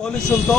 పోలీసులతో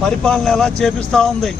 పరిపాలన ఎలా చేపిస్తూ ఉంది?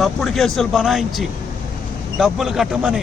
తప్పుడు కేసులు బనాయించి డబ్బులు కట్టమని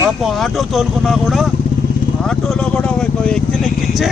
పాపం ఆటో తోలుకున్నా కూడా ఆటోలో కూడా ఒక వ్యక్తిని ఎక్కించి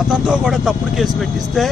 అతనితో కూడా తప్పుడు కేసు పెట్టిస్తే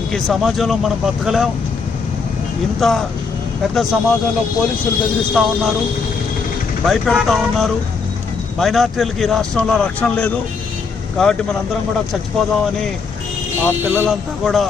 ఇంక ఈ సమాజంలో మనం బతకలేం. ఇంత పెద్ద సమాజంలో పోలీసులు బెదిరిస్తూ ఉన్నారు భయపెడతా ఉన్నారు. మైనార్టీలకి ఈ రాష్ట్రంలో రక్షణ లేదు. కాబట్టి మనందరం కూడా చచ్చిపోదామని ఆ పిల్లలంతా కూడా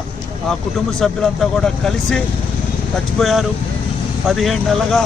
ఆ కుటుంబ సభ్యులంతా కూడా కలిసి చచ్చిపోయారు. పదిహేడు నెలలుగా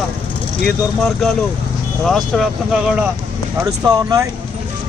ఈ దుర్మార్గాలు రాష్ట్ర వ్యాప్తంగా కూడా నడుస్తూ ఉన్నాయి.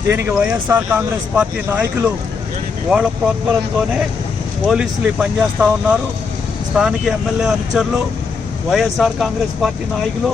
దీనికి వైఎస్ఆర్ కాంగ్రెస్ పార్టీ నాయకులు వాళ్ళ ప్రోత్బలంతోనే పోలీసులు పనిచేస్తూ ఉన్నారు. స్థానిక ఎమ్మెల్యే అనుచరులు వైఎస్ఆర్ కాంగ్రెస్ పార్టీ నాయకులు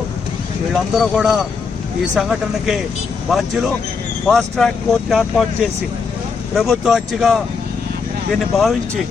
వీళ్ళందరూ కూడా ఈ సంఘటనకి బాధ్యులు. ఫాస్ట్ ట్రాక్ కోర్టు ఏర్పాటు చేసి ప్రభుత్వ హత్యగా దీన్ని భావించి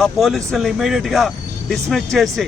ఆ పోలీసులను ఇమీడియట్గా డిస్మిస్ చేసి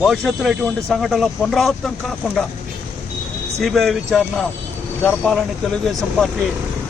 భవిష్యత్తులో ఇటువంటి సంఘటనలో పునరావృతం కాకుండా సిబిఐ విచారణ జరపాలని తెలుగుదేశం పార్టీ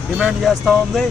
డిమాండ్ చేస్తూ ఉంది.